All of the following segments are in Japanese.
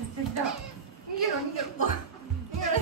来た逃げろ逃げろ逃げろ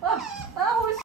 ああ欲しい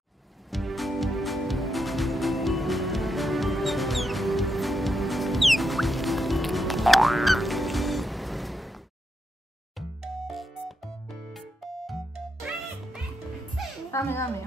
ダメダメよ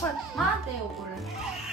これ待ってよこれ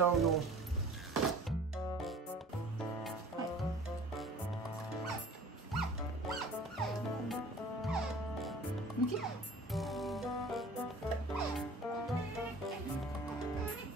ちゃうよ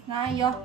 ないよ。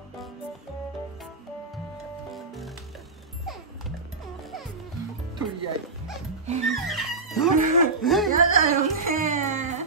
とりあえ やだよね。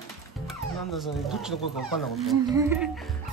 ずなんだそれどっちの声か分かんなかった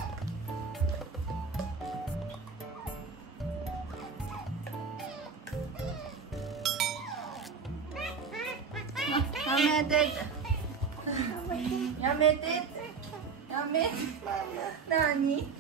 めてやめて。やめて何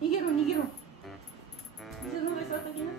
逃げろ逃げろ水の上座って。きな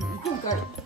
行くんかい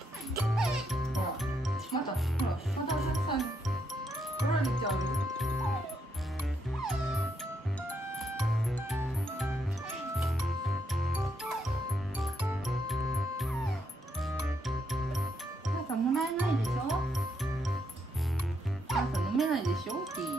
でしょティー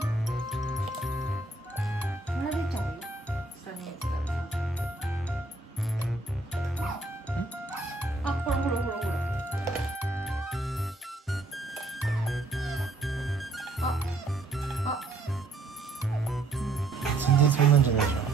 取られちゃうあほらほらほら。ああ。全然そんなんじゃないじゃん。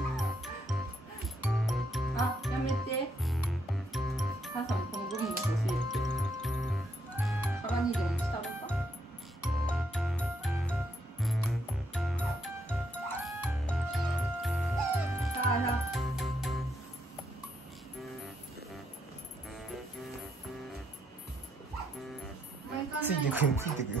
ついてくよついてくよ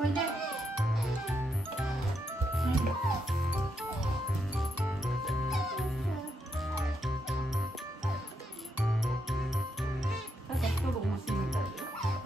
おいで。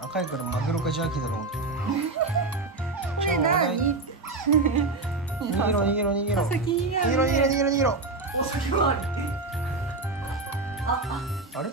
赤いからマグロかジャーキーだと思って。これ何？逃げろ逃げろ逃げろ逃げろ逃げろ逃げろ逃げろお酒はあり。あ、あれ？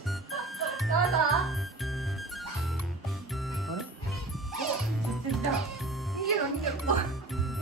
あ、やだ？あれ？逃げろ逃げろ。逃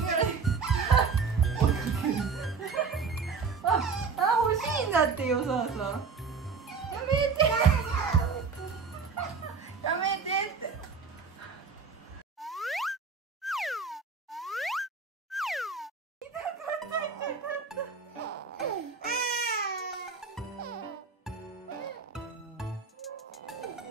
げろ。追いかける。あ、あ欲しいんだってよさあさ。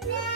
Yeah.